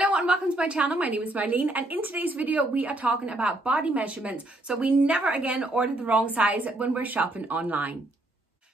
Hello and welcome to my channel. My name is Marleen and in today's video we are talking about body measurements so we never again order the wrong size when we're shopping online.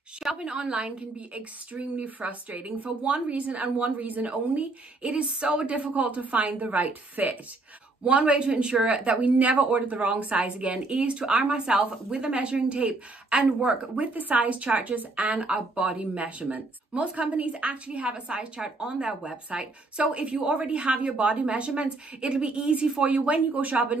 Shopping online can be extremely frustrating for one reason and one reason only. It is so difficult to find the right fit. One way to ensure that we never order the wrong size again is to arm myself with a measuring tape and work with the size charts and our body measurements. Most companies actually have a size chart on their website. So if you already have your body measurements, it'll be easy for you when you go shopping,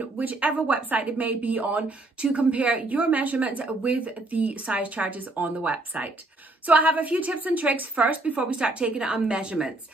whichever website it may be on, to compare your measurements with the size charts on the website. So I have a few tips and tricks first before we start taking our measurements.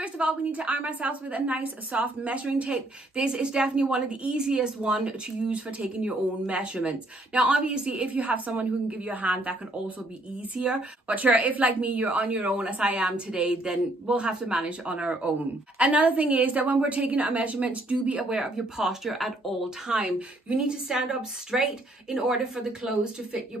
First of all, we need to arm ourselves with a nice soft measuring tape. This is definitely one of the easiest one to use for taking your own measurements. Now, obviously, if you have someone who can give you a hand, that can also be easier. But sure, if like me, you're on your own as I am today, then we'll have to manage on our own. Another thing is that when we're taking our measurements, do be aware of your posture at all time. You need to stand up straight in order for the clothes to fit you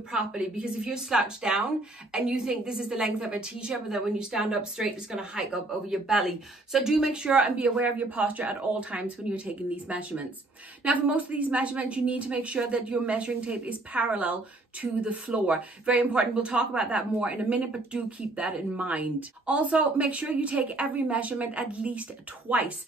properly. Because if you're slouched down and you think this is the length of a t-shirt, but then when you stand up straight, it's going to hike up over your back belly. So do make sure and be aware of your posture at all times when you're taking these measurements. Now for most of these measurements, you need to make sure that your measuring tape is parallel to the floor. Very important. We'll talk about that more in a minute, but do keep that in mind. Also, make sure you take every measurement at least twice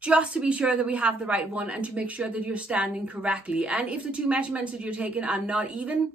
just to be sure that we have the right one and to make sure that you're standing correctly. And if the two measurements that you're taking are not even,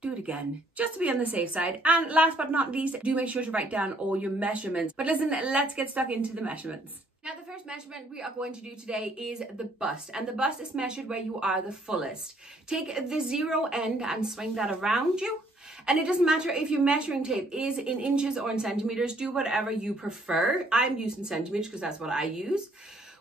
do it again just to be on the safe side. And last but not least, do make sure to write down all your measurements. But listen, let's get stuck into the measurements. Now the first measurement we are going to do today is the bust and the bust is measured where you are the fullest. Take the zero end and swing that around you and it doesn't matter if your measuring tape is in inches or in centimeters, do whatever you prefer. I'm using centimeters because that's what I use.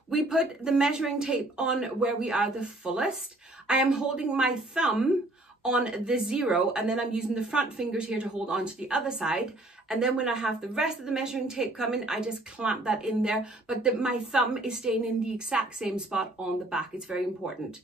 We put the measuring tape on where we are the fullest. I am holding my thumb on the zero and then I'm using the front fingers here to hold on to the other side. And then when I have the rest of the measuring tape coming I just clamp that in there. But the, my thumb is staying in the exact same spot on the back. It's very important.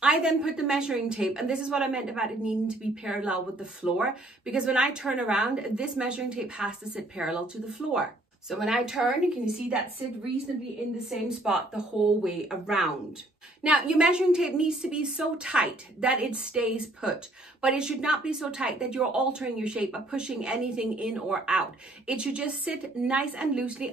I then put the measuring tape and this is what I meant about it needing to be parallel with the floor because when I turn around this measuring tape has to sit parallel to the floor so when I turn, you can you see that sit reasonably in the same spot the whole way around? Now, your measuring tape needs to be so tight that it stays put, but it should not be so tight that you're altering your shape by pushing anything in or out. It should just sit nice and loosely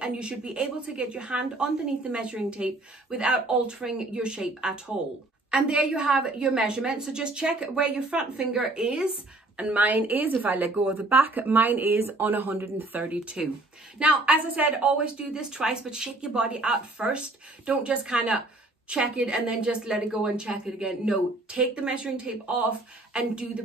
and you should be able to get your hand underneath the measuring tape without altering your shape at all. And there you have your measurement. So just check where your front finger is and mine is, if I let go of the back, mine is on 132. Now, as I said, always do this twice, but shake your body out first. Don't just kind of check it and then just let it go and check it again. No, take the measuring tape off and do the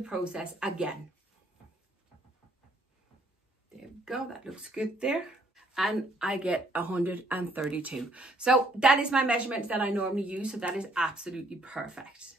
process again. There we go, that looks good there. And I get 132. So that is my measurements that I normally use, so that is absolutely perfect.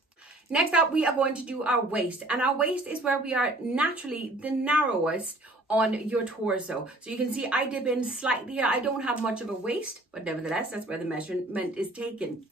Next up, we are going to do our waist. And our waist is where we are naturally the narrowest on your torso. So you can see I dip in slightly. I don't have much of a waist, but nevertheless, that's where the measurement is taken.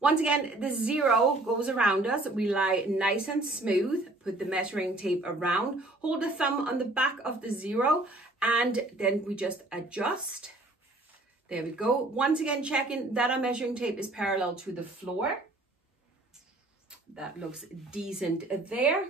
Once again, the zero goes around us. We lie nice and smooth. Put the measuring tape around. Hold the thumb on the back of the zero. And then we just adjust. There we go. Once again, checking that our measuring tape is parallel to the floor. That looks decent there.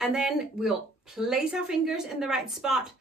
And then we'll place our fingers in the right spot,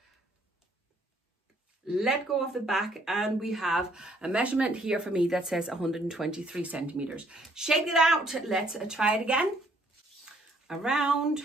let go of the back, and we have a measurement here for me that says 123 centimeters. Shake it out. Let's uh, try it again. Around.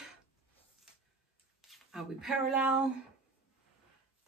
Are we parallel?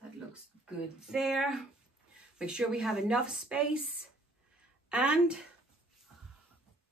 That looks good there. Make sure we have enough space and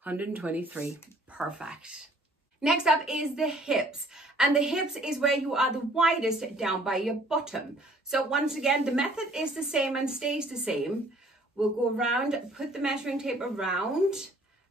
123 perfect. Next up is the hips. And the hips is where you are the widest down by your bottom. So once again, the method is the same and stays the same. We'll go around, put the measuring tape around,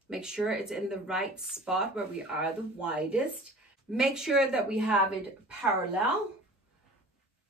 make sure it's in the right spot where we are the widest. Make sure that we have it parallel.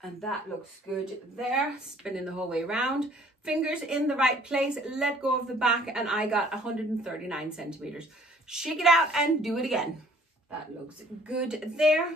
And that looks good there, spinning the whole way around. Fingers in the right place, let go of the back, and I got 139 centimeters. Shake it out and do it again. That looks good there.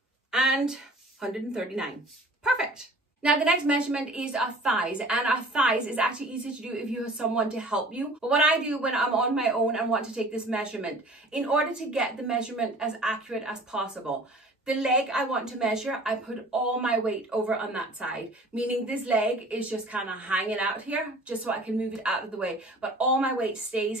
And 139. Perfect. Now the next measurement is our thighs and our thighs is actually easy to do if you have someone to help you. But what I do when I'm on my own and want to take this measurement, in order to get the measurement as accurate as possible, the leg I want to measure, I put all my weight over on that side, meaning this leg is just kind of hanging out here, just so I can move it out of the way. But all my weight stays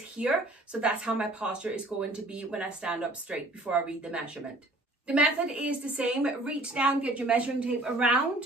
here, so that's how my posture is going to be when I stand up straight before I read the measurement. The method is the same. Reach down, get your measuring tape around,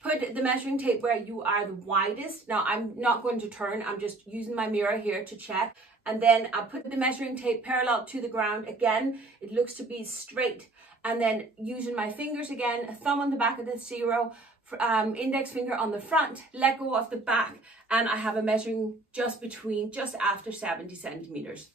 Put the measuring tape where you are the widest. Now, I'm not going to turn. I'm just using my mirror here to check. And then I'll put the measuring tape parallel to the ground. Again, it looks to be straight. And then using my fingers again, thumb on the back of the zero, um, index finger on the front, let go of the back, and I have a measuring just between, just after 70 centimeters.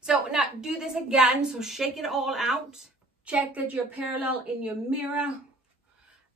So now do this again, so shake it all out. Check that you're parallel in your mirror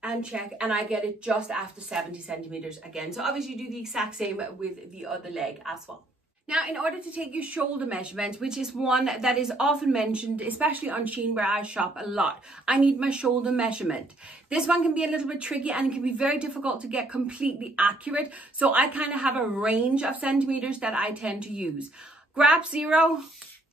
and check and I get it just after 70 centimeters again. So obviously do the exact same with the other leg as well. Now, in order to take your shoulder measurement, which is one that is often mentioned, especially on Shein where I shop a lot, I need my shoulder measurement. This one can be a little bit tricky and it can be very difficult to get completely accurate. So I kind of have a range of centimeters that I tend to use. Grab zero,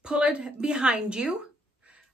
pull it behind you,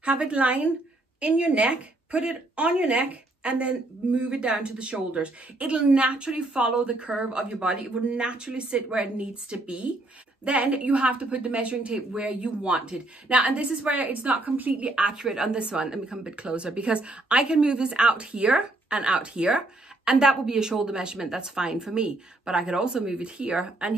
have it lying in your neck, put it on your neck, and then move it down to the shoulders. It'll naturally follow the curve of your body. It will naturally sit where it needs to be. Then you have to put the measuring tape where you want it. Now, and this is where it's not completely accurate on this one. Let me come a bit closer because I can move this out here and out here. And that would be a shoulder measurement. That's fine for me. But I could also move it here and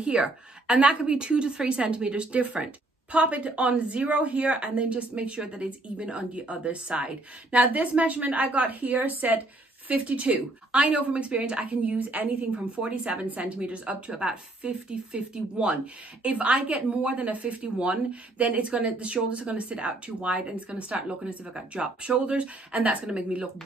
here. And that could be two to three centimeters different pop it on zero here and then just make sure that it's even on the other side. Now this measurement I got here said 52. I know from experience I can use anything from 47 centimeters up to about 50, 51. If I get more than a 51, then it's gonna, the shoulders are gonna sit out too wide and it's gonna start looking as if I got dropped shoulders and that's gonna make me look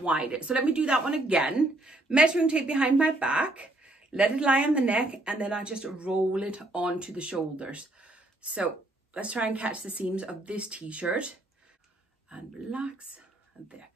wider. So let me do that one again. Measuring tape behind my back, let it lie on the neck and then I just roll it onto the shoulders. So let's try and catch the seams of this t-shirt and relax and there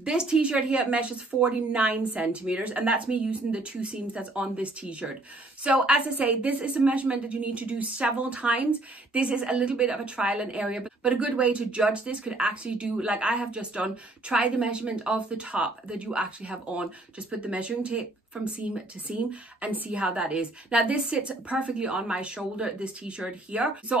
this t-shirt here measures 49 centimeters and that's me using the two seams that's on this t-shirt. So as i say this is a measurement that you need to do several times. This is a little bit of a trial and error but, but a good way to judge this could actually do like i have just done try the measurement of the top that you actually have on. Just put the measuring tape from seam to seam and see how that is. Now this sits perfectly on my shoulder, this t-shirt here. So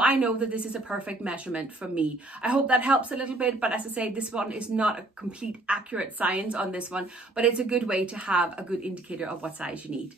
I know that this is a perfect measurement for me. I hope that helps a little bit, but as I say, this one is not a complete accurate science on this one, but it's a good way to have a good indicator of what size you need.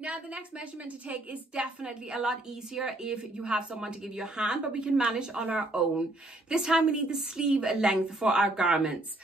Now, the next measurement to take is definitely a lot easier if you have someone to give you a hand, but we can manage on our own. This time we need the sleeve length for our garments.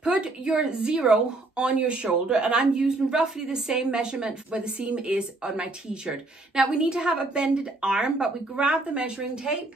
Put your zero on your shoulder and I'm using roughly the same measurement where the seam is on my t-shirt. Now we need to have a bended arm, but we grab the measuring tape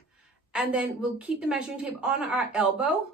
and then we'll keep the measuring tape on our elbow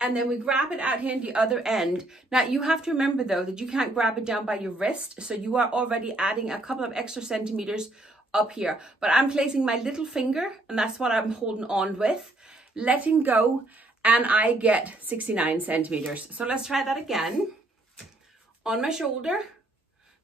and then we grab it out here in the other end. Now you have to remember though that you can't grab it down by your wrist. So you are already adding a couple of extra centimeters up here. But I'm placing my little finger and that's what I'm holding on with, letting go and I get 69 centimeters. So let's try that again. On my shoulder,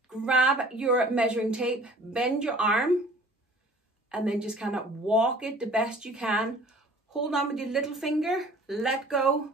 grab your measuring tape, bend your arm, and then just kind of walk it the best you can. Hold on with your little finger, let go,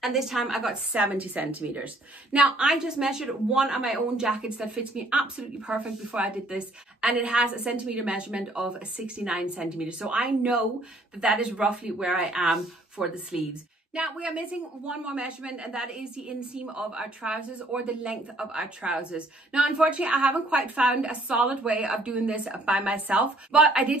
and this time I got 70 centimeters. Now I just measured one of my own jackets that fits me absolutely perfect before I did this and it has a centimeter measurement of 69 centimeters. So I know that that is roughly where I am for the sleeves. Now we are missing one more measurement and that is the inseam of our trousers or the length of our trousers. Now unfortunately I haven't quite found a solid way of doing this by myself but I did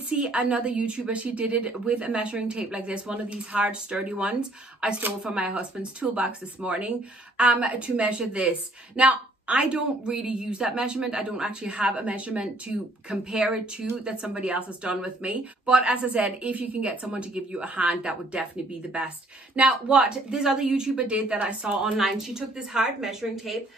see another YouTuber, she did it with a measuring tape like this, one of these hard sturdy ones I stole from my husband's toolbox this morning um, to measure this. Now I don't really use that measurement. I don't actually have a measurement to compare it to that somebody else has done with me. But as I said, if you can get someone to give you a hand, that would definitely be the best. Now, what this other YouTuber did that I saw online, she took this hard measuring tape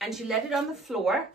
and she let it on the floor,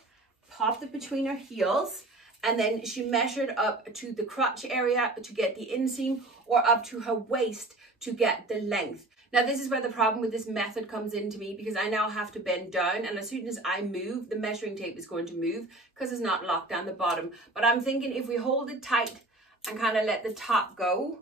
popped it between her heels, and then she measured up to the crotch area to get the inseam or up to her waist to get the length. Now this is where the problem with this method comes into me because I now have to bend down and as soon as I move, the measuring tape is going to move because it's not locked down the bottom. But I'm thinking if we hold it tight and kind of let the top go,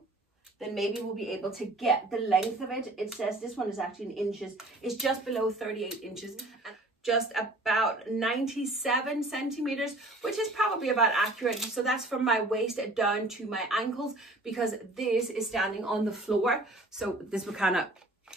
then maybe we'll be able to get the length of it. It says this one is actually in inches. It's just below 38 inches. And just about 97 centimeters, which is probably about accurate. So that's from my waist down to my ankles because this is standing on the floor. So this will kind of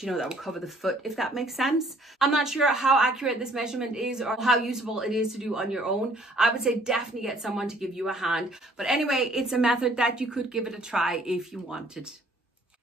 you know, that will cover the foot, if that makes sense. I'm not sure how accurate this measurement is or how useful it is to do on your own. I would say definitely get someone to give you a hand. But anyway, it's a method that you could give it a try if you wanted.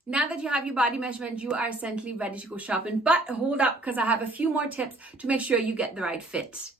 Now that you have your body measurement, you are essentially ready to go shopping. But hold up because I have a few more tips to make sure you get the right fit.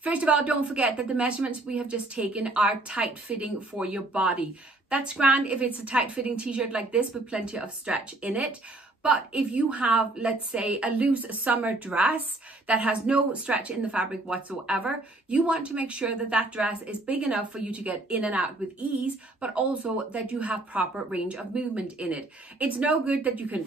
First of all, don't forget that the measurements we have just taken are tight fitting for your body. That's grand if it's a tight fitting t-shirt like this with plenty of stretch in it. But if you have, let's say, a loose summer dress that has no stretch in the fabric whatsoever, you want to make sure that that dress is big enough for you to get in and out with ease, but also that you have proper range of movement in it. It's no good that you can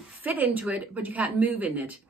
fit into it, but you can't move in it.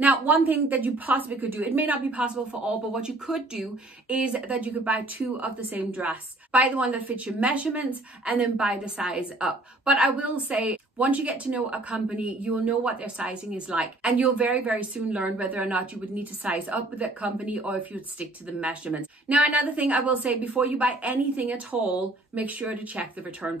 Now, one thing that you possibly could do, it may not be possible for all, but what you could do is that you could buy two of the same dress. Buy the one that fits your measurements and then buy the size up. But I will say, once you get to know a company, you will know what their sizing is like. And you'll very, very soon learn whether or not you would need to size up with that company or if you'd stick to the measurements. Now, another thing I will say, before you buy anything at all, make sure to check the return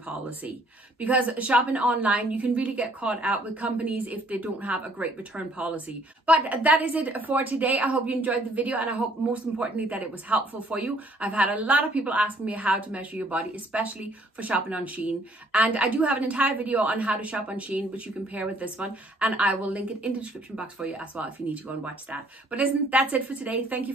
policy. Because shopping online, you can really get caught out with companies if they don't have a great return policy. But that is it for today. I hope you enjoyed the video and I hope most importantly that it was helpful for you. I've had a lot of people asking me how to measure your body, especially for shopping on Shein. And I do have an entire video on how to shop on Shein, which you can pair with this one. And I will link it in the description box for you as well if you need to go and watch that. But listen, that's it for today. Thank you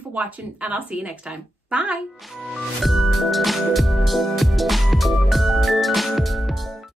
for watching and I'll see you next time. Bye.